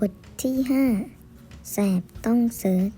บทที่ 5 แสบต้องเซิร์ช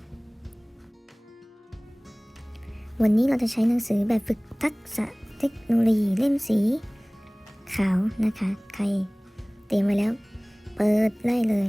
วันนี้เราจะใช้หนังสือแบบฝึกทักษะเทคโนโลยีเล่มสี ขาวนะคะ ใครเตรียมไว้แล้ว เปิดไล่เลย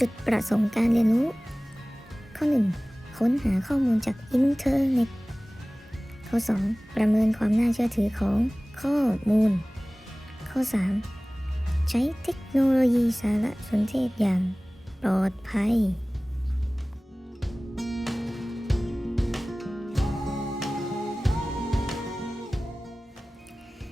จุดประสงค์การเรียนรู้ ข้อ 1 ค้นหาข้อมูลจากอินเทอร์เน็ต ข้อ 2 ประเมินความน่าเชื่อถือของข้อมูล ข้อ 3 ใช้เทคโนโลยีสารสนเทศอย่างปลอดภัย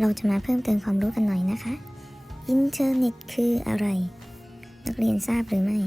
เราจะมาเพิ่มเติมความรู้กันหน่อยนะคะ อินเทอร์เน็ตคืออะไร นักเรียนทราบหรือไม่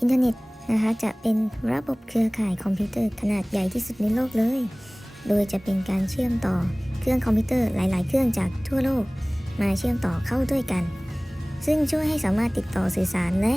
อินเทอร์เน็ต นะคะจะเป็นระบบเครือข่ายคอมพิวเตอร์ขนาดใหญ่ที่สุดในโลกเลย โดยจะเป็นการเชื่อมต่อเครื่องคอมพิวเตอร์หลาย ๆ เครื่องจากทั่วโลก มาเชื่อมต่อเข้าด้วยกัน ซึ่งช่วยให้สามารถติดต่อสื่อสารและ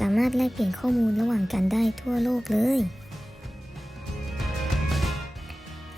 สามารถแลกเปลี่ยนข้อมูลระหว่างกันได้ทั่วโลกเลย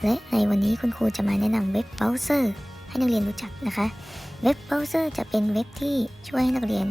และในวันนี้คุณครูจะมาแนะนำเว็บเบราว์เซอร์ให้นักเรียนรู้จักนะคะ เว็บเบราว์เซอร์จะเป็นเว็บที่ช่วยให้นักเรียน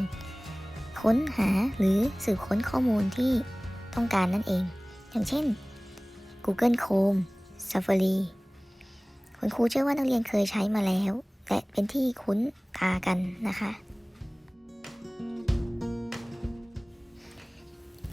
ค้นหาหรือสืบค้นข้อมูลที่ ต้องการนั่นเอง อย่างเช่น Google Chrome Safari คุณครูเชื่อว่านักเรียนเคยใช้มาแล้ว และเป็นที่คุ้นตากันนะคะ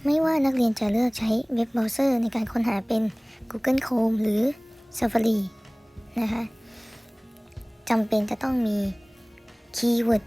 ไม่ว่านักเรียนจะเลือกใช้เว็บเบราว์เซอร์ในการค้นหาเป็น Google Chrome หรือ Safari นะคะจำเป็นจะต้องมีคีย์เวิร์ด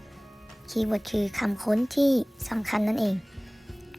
คีย์เวิร์ดคือคำค้นที่สำคัญนั่นเอง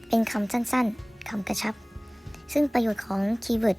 เป็นคำสั้นๆ คำกระชับ ซึ่งประโยชน์ของคีย์เวิร์ด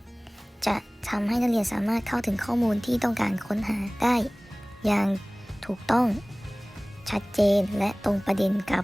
จะทำให้นักเรียนสามารถเข้าถึงข้อมูลที่ต้องการค้นหาได้ อย่างถูกต้อง ชัดเจนและตรงประเด็นกับ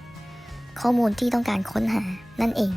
ข้อมูลที่ต้องการค้นหานั่นเอง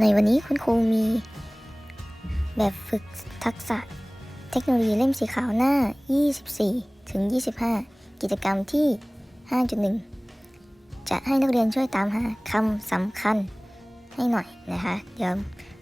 ในวันนี้คุณครูมี แบบฝึกทักษะ เทคโนโลยีเล่มสีขาวหน้า 24 ถึง 25 กิจกรรมที่ 5.1 จะให้นักเรียนช่วยตามหาคำสำคัญให้หน่อยนะคะ เดี๋ยว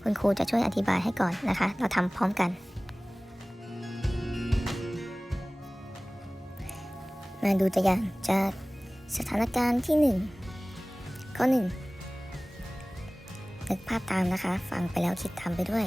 คุณครูจะช่วยอธิบายให้ก่อนนะคะ เราทำพร้อมกัน มาดูตัวอย่างจากสถานการณ์ที่ 1 ข้อ 1 นึกภาพตามนะคะ ฟังไปแล้วคิดตาไปด้วย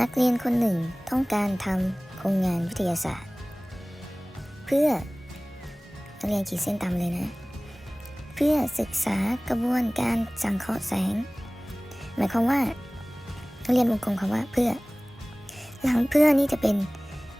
นักเรียนคนหนึ่งต้องการทำโครงงานวิทยาศาสตร์ เพื่อนักเรียนขีดเส้นตามเลยนะ พื่อศึกษากระบวนการสังเคราะห์แสง หมายความว่านักเรียนวงกลมคำว่าเพื่อ หลังเพื่อนี่จะเป็น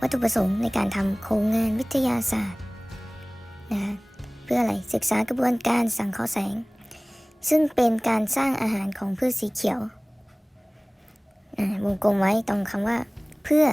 วัตถุประสงค์ในการทำโครงงานวิทยาศาสตร์นะคะเพื่ออะไรศึกษากระบวนการสังเคราะห์แสง ซึ่งเป็นการสร้างอาหารของพืชสีเขียววงกลมไว้ตรงคำว่าเพื่อ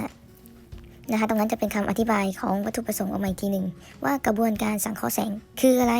นะคะตรงนั้นจะเป็นคำอธิบายของวัตถุประสงค์ออกมาอีกทีหนึ่งว่ากระบวนการสังเคราะห์แสงคืออะไร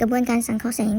กระบวนการสังเคราะห์แสง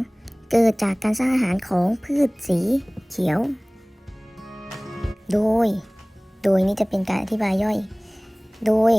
เกิดจากการสร้างอาหารของพืชสีเขียว โดย โดยนี้จะเป็นการอธิบายย่อย โดย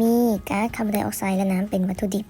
มีก๊าซคาร์บอนไดออกไซด์และน้ำเป็นวัตถุดิบ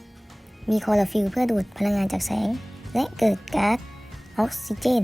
มีคลอโรฟิลเพื่อดูดพลังงานจากแสง และเกิดก๊าซออกซิเจน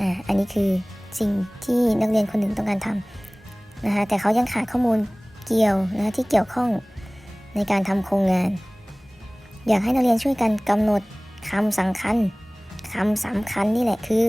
อ่า อันนี้คือสิ่งที่นักเรียนคนหนึ่งต้องการทำนะคะ แต่เขายังขาดข้อมูลเกี่ยวนะคะที่เกี่ยวข้องในการทำโครงงาน อยากให้นักเรียนช่วยกันกำหนดคำสำคัญคำสำคัญนี่แหละคือ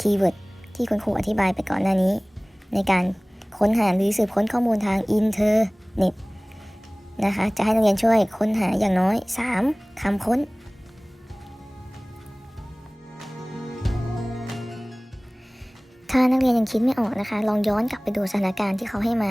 คีย์เวิร์ดที่คุณครูอธิบายไปก่อนหน้านี้ ในการค้นหาหรือสืบค้นข้อมูลทางอินเทอร์เน็ตนะคะ จะให้นักเรียนช่วยค้นหาอย่างน้อย 3คำค้น ถ้านักเรียนยังคิดไม่ออกนะคะ ลองย้อนกลับไปดูสถานการณ์ที่เขาให้มา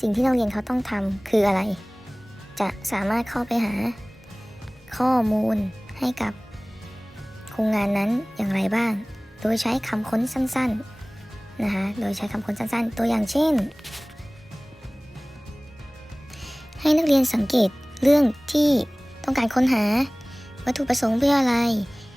สิ่งที่นักเรียนเขาต้องทำคืออะไร จะสามารถเข้าไปหา ข้อมูลให้กับโครงงานนั้นอย่างไรบ้าง โดยใช้คำค้นสั้นๆนะคะโดยใช้คำค้นสั้นๆ ตัวอย่างเช่น ให้นักเรียนสังเกตเรื่องที่ต้องการค้นหาวัตถุประสงค์เพื่ออะไร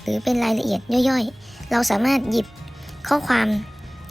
หรือเป็นรายละเอียดย่อยๆ เราสามารถหยิบข้อความ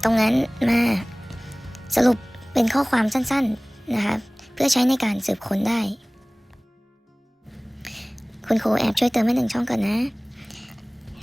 ตรงนั้นมาสรุปเป็นข้อความสั้นๆ นะคะเพื่อใช้ในการสืบค้นได้ คุณครูแอบช่วยเติมให้หนึ่งช่องก่อนนะ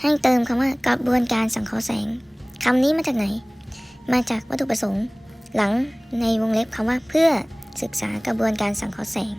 ให้เติมคำว่ากระบวนการสังเคราะห์แสงคำนี้มาจากไหน มาจากวัตถุประสงค์ หลังในวงเล็บคำว่าเพื่อศึกษากระบวนการสังเคราะห์แสง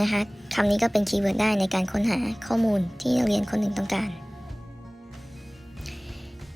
นะคะคำนี้ก็เป็นคีย์เวิร์ดได้ในการค้นหาข้อมูลที่นักเรียนคนหนึ่งต้องการ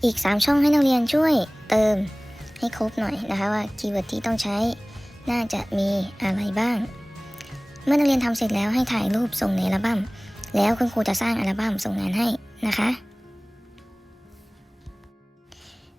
อีก 3 ช่องให้นักเรียนช่วยเติมให้ครบหน่อยนะคะว่าคีย์เวิร์ดที่ต้องใช้น่าจะมีอะไรบ้าง เมื่อนักเรียนทำเสร็จแล้วให้ถ่ายรูปส่งในอัลบั้ม แล้วคุณครูจะสร้างอัลบั้มส่งงานให้นะคะ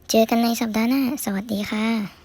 เจอกันในสัปดาห์หน้า สวัสดีค่ะ